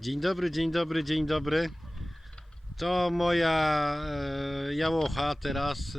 Dzień dobry, dzień dobry, dzień dobry. To moja e, jałocha teraz.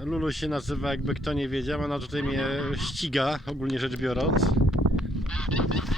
E, Lulu się nazywa, jakby kto nie wiedział. Ona tutaj mnie ściga, ogólnie rzecz biorąc.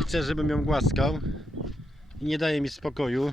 Chce, żebym ją głaskał. I nie daje mi spokoju.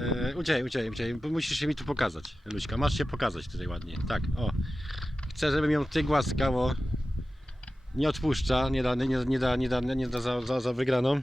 E, uciekaj, uciekaj, uciekaj. Musisz się mi tu pokazać, Luśka. Masz się pokazać tutaj ładnie. Tak, o. Chcę, żebym ją tutaj głaskał, o nie odpuszcza, nie da, nie, nie da, nie da, nie da za, za, za wygraną.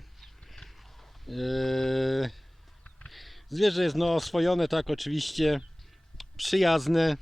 Yy... Zwierzę jest no oswojone, tak oczywiście, przyjazne.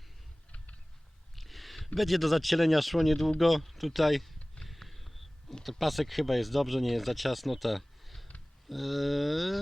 Będzie do zacielenia szło niedługo. Tutaj to pasek chyba jest dobrze, nie jest za ciasno. Ta. Yy,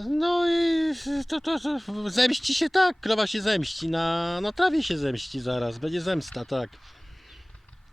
No i to, to, to zemści się tak, krowa się zemści, na, na trawie się zemści zaraz, będzie zemsta, tak.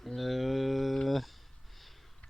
Yy...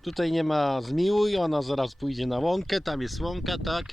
Tutaj nie ma zmiłuj, ona zaraz pójdzie na łąkę, tam jest łąka, tak.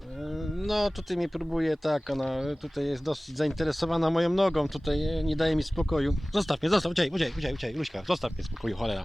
Yy, No tutaj mnie próbuje, tak, ona tutaj jest dosyć zainteresowana moją nogą, tutaj e, nie daje mi spokoju. Zostaw mnie, zostaw, uciekaj, uciekaj, uciekaj, uciekaj, Luśka, zostaw mnie spokoju, cholera.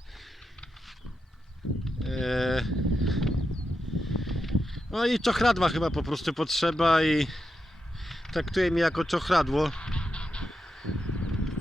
Eee... No i czochradła chyba po prostu potrzeba i traktuje mnie jako czochradło.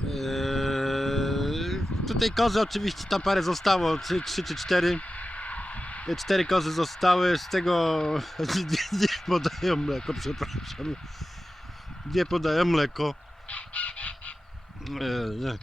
Eee, Tutaj kozy oczywiście tam parę zostało, trzy, trzy czy cztery. E, Cztery kozy zostały, z tego nie, nie podają mleko, przepraszam. Nie podają mleko. Nie.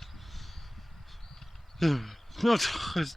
No to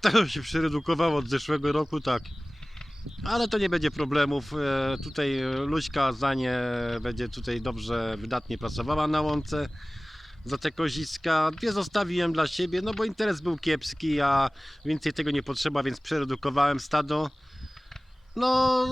tego się przeredukowało od zeszłego roku, tak. Ale to nie będzie problemów. E, Tutaj Luśka za nie będzie tutaj dobrze, wydatnie pracowała na łące za te koziska. Dwie zostawiłem dla siebie, no bo interes był kiepski, a więcej tego nie potrzeba, więc przeredukowałem stado. No,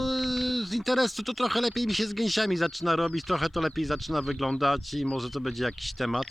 z interesu to trochę lepiej mi się z gęsiami zaczyna robić, trochę to lepiej zaczyna wyglądać i może to będzie jakiś temat.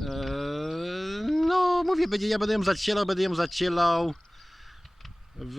Eee, no, mówię, będzie, ja będę ją zacielał, będę ją zacielał w,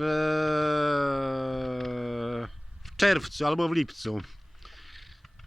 w czerwcu albo w lipcu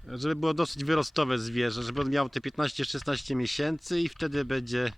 żeby było dosyć wyrostowe zwierzę, żeby on miał te 15-16 miesięcy i wtedy będzie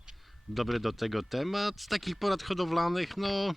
dobry do tego temat. Z takich porad hodowlanych, no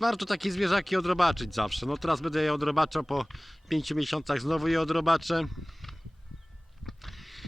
warto takie zwierzaki odrobaczyć zawsze. No teraz będę je odrobaczał po 5 miesiącach, znowu je odrobaczę.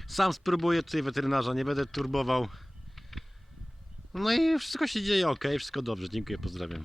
Sam spróbuję tutaj weterynarza, nie będę turbował. No i wszystko się dzieje ok, wszystko dobrze, dziękuję, pozdrawiam.